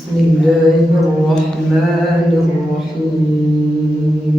بسم الله الرحمن الرحيم.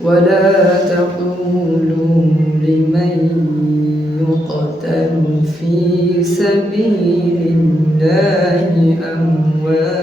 ولا تقولوا لمن يقتل في سبيل الله أموات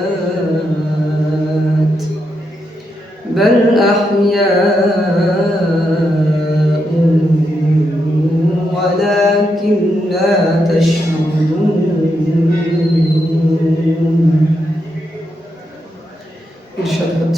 بل أحياء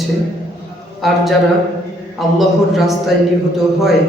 হচ্ছে আর যারা আল্লাহর রাস্তায় নিহত হয়,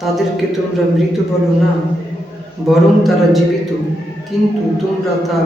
তাদেরকে তোমরা মৃত বলো না, বরং তারা জীবিত। কিন্তু তোমরা তা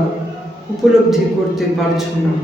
উপলব্ধি করতে পারছ না।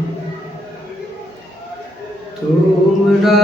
তোমরা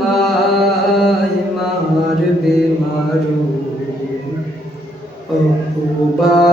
মারবে, মারো। অপবাদ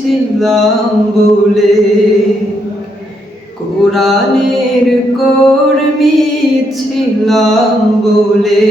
ছিলাম বলে। কোরআনের কর্মী ছিলাম বলে।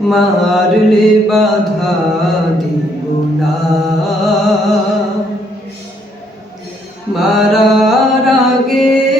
মারলে বাধা দিব না। মারার আগে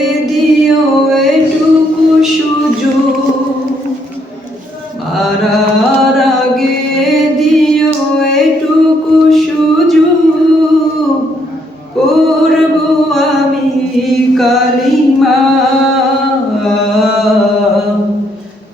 কালিমা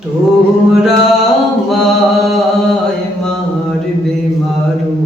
তোমরা মায় মারবে মারো।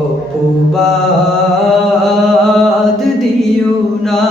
অপবাদ দিও না।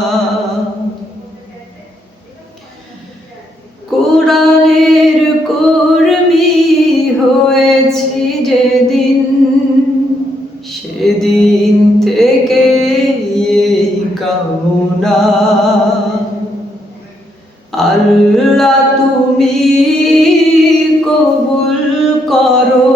কোরআনের কর্মী হয়েছি যেদিন সেদিন থেকে কামনা আল্লাহ তুমি কবুল করো।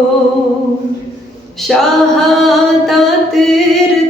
শাহাদাতের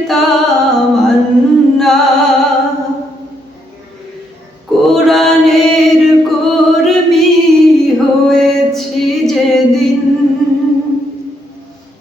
তামান্না। কোরআনের কর্মী হয়েছি যেদিন,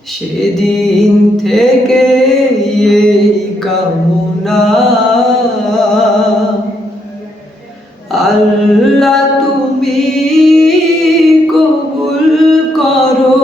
সেদিন থেকে এই কামনা। আল্লাহ তুমি কবুল করো।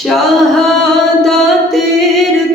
শাহাদাতের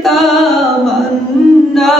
তামান্না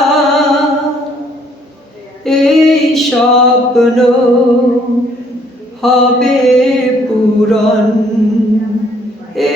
এই স্বপ্ন হবে পূরণ।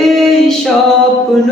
এই স্বপ্ন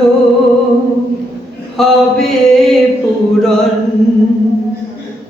হবে পূরণ।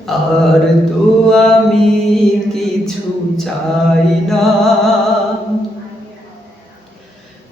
আর তো আমি কিছু চাই না।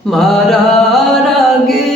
মারার আগে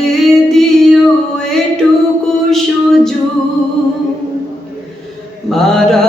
দিও এটুকু সুযোগ। মারার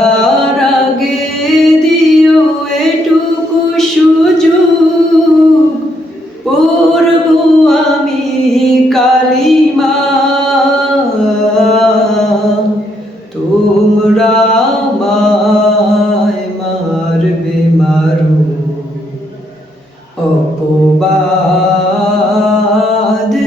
অপবাদ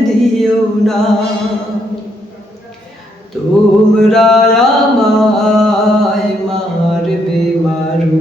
দিও না। তোমরা আমায় মারবে মারো।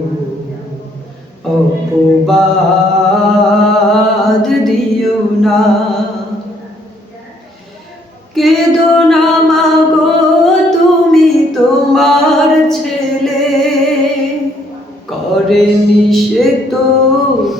অপবাদ দিও না।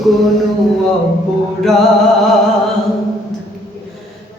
কোনো অপরাধ।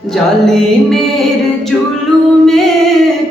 জালিমের জুলুমে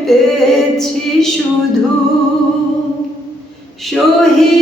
পেয়েছি শুধু। শহীদ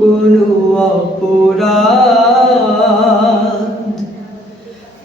কোনো অপরাধ।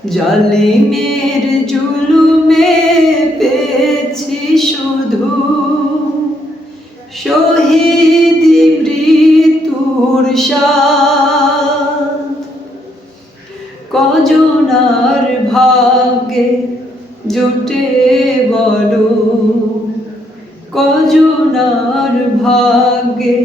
জালিমের জুলুমে পেয়েছি শুধু শহীদি মৃত্যুর কজনার ভাগ্যে জুটে বলো কজনার ভাগ্যে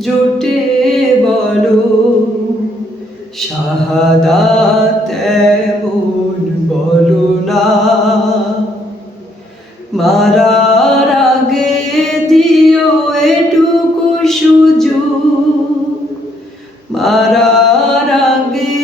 জুটে বলো এমন বলো না। মারার আগে দিও এটুকু সুযোগ। মারার আগে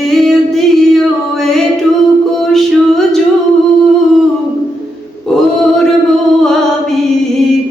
দিও এটুকু সুযোগ। পড়ব আমি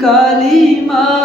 কালিমা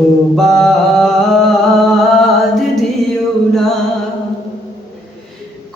অপবাদ দিও না।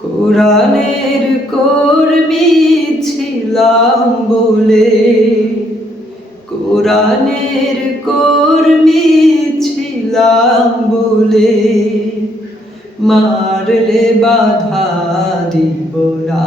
কোরআনের কর্মী ছিলাম বলে, কোরআনের কর্মী ছিলাম বলে, মারলে বাধা দিব না।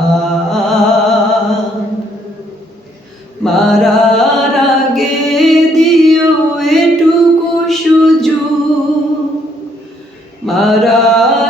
মারার সুযোগ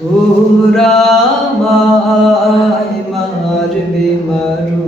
তোমরা মায় মারবে মারো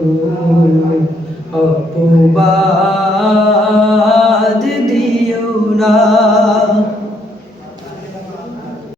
অপবাদ।